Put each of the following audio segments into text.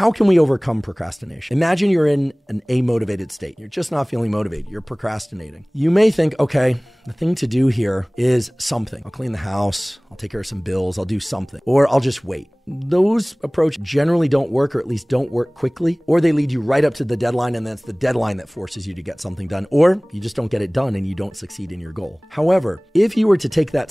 how can we overcome procrastination? Imagine you're in an amotivated state. You're just not feeling motivated. You're procrastinating. You may think, okay, the thing to do here is something. I'll clean the house, I'll take care of some bills, I'll do something, or I'll just wait. Those approach generally don't work or at least don't work quickly, or they lead you right up to the deadline and that's the deadline that forces you to get something done, or you just don't get it done and you don't succeed in your goal. However, if you were to take that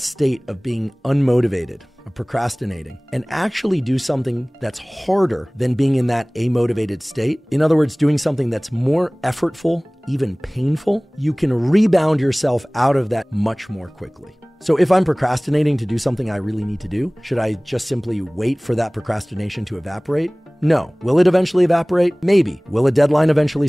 state of being unmotivated, of procrastinating, and actually do something that's harder than being in that amotivated state, in other words, doing something that's more effortful, even painful, you can rebound yourself out of that much more quickly. So if I'm procrastinating to do something I really need to do, should I just simply wait for that procrastination to evaporate? No. Will it eventually evaporate? Maybe. Will a deadline eventually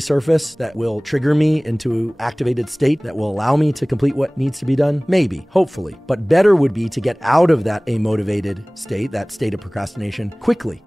surface that will trigger me into activated state that will allow me to complete what needs to be done? Maybe. Hopefully. But better would be to get out of that amotivated state, that state of procrastination quickly